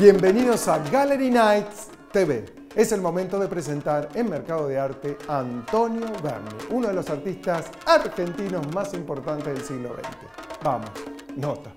Bienvenidos a Gallery Nights TV. Es el momento de presentar en Mercado de Arte a Antonio Berni, uno de los artistas argentinos más importantes del siglo XX. Vamos, nota.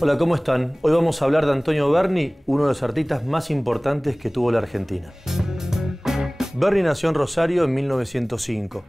Hola, ¿cómo están? Hoy vamos a hablar de Antonio Berni, uno de los artistas más importantes que tuvo la Argentina. Berni nació en Rosario en 1905.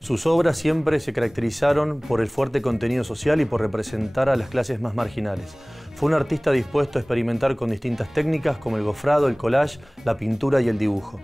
Sus obras siempre se caracterizaron por el fuerte contenido social y por representar a las clases más marginales. Fue un artista dispuesto a experimentar con distintas técnicas como el gofrado, el collage, la pintura y el dibujo.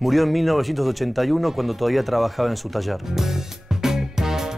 Murió en 1981 cuando todavía trabajaba en su taller.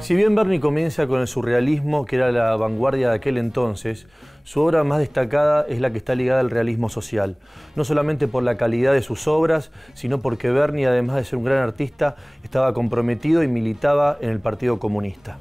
Si bien Berni comienza con el surrealismo, que era la vanguardia de aquel entonces, su obra más destacada es la que está ligada al realismo social, no solamente por la calidad de sus obras, sino porque Berni, además de ser un gran artista, estaba comprometido y militaba en el Partido Comunista.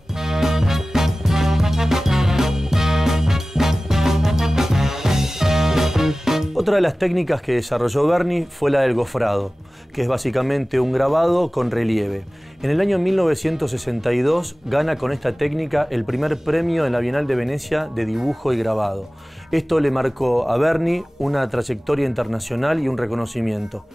Otra de las técnicas que desarrolló Berni fue la del gofrado, que es básicamente un grabado con relieve. En el año 1962 gana con esta técnica el primer premio en la Bienal de Venecia de dibujo y grabado. Esto le marcó a Berni una trayectoria internacional y un reconocimiento.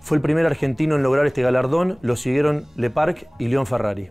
Fue el primer argentino en lograr este galardón, lo siguieron Le Parc y León Ferrari.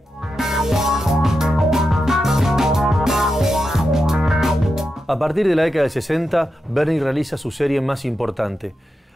A partir de la década del 60, Berni realiza su serie más importante,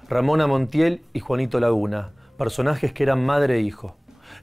Ramona Montiel y Juanito Laguna, personajes que eran madre e hijo.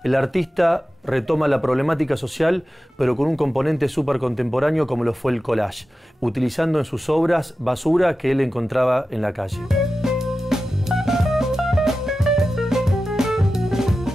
El artista retoma la problemática social, pero con un componente súper contemporáneo como lo fue el collage, utilizando en sus obras basura que él encontraba en la calle.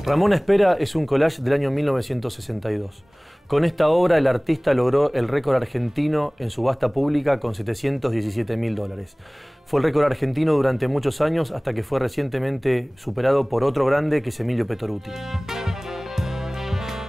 Ramón Espera es un collage del año 1962. Con esta obra el artista logró el récord argentino en subasta pública con 717 mil dólares. Fue el récord argentino durante muchos años hasta que fue recientemente superado por otro grande que es Emilio Petoruti.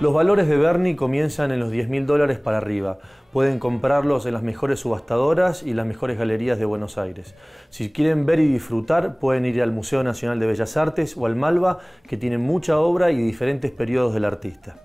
Los valores de Bernie comienzan en los 10 mil dólares para arriba. Pueden comprarlos en las mejores subastadoras y las mejores galerías de Buenos Aires. Si quieren ver y disfrutar, pueden ir al Museo Nacional de Bellas Artes o al Malva, que tienen mucha obra y diferentes periodos del artista.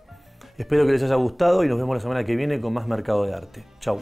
Espero que les haya gustado y nos vemos la semana que viene con más Mercado de Arte. Chau.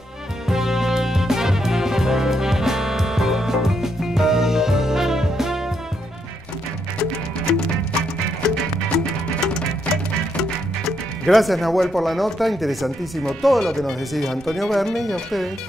Gracias Nahuel por la nota, interesantísimo todo lo que nos decís Antonio Berni y a ustedes,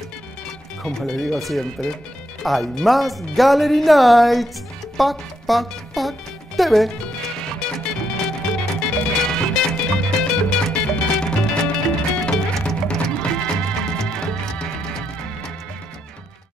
como le digo siempre, hay más Gallery Nights, Pac, Pac, Pac TV.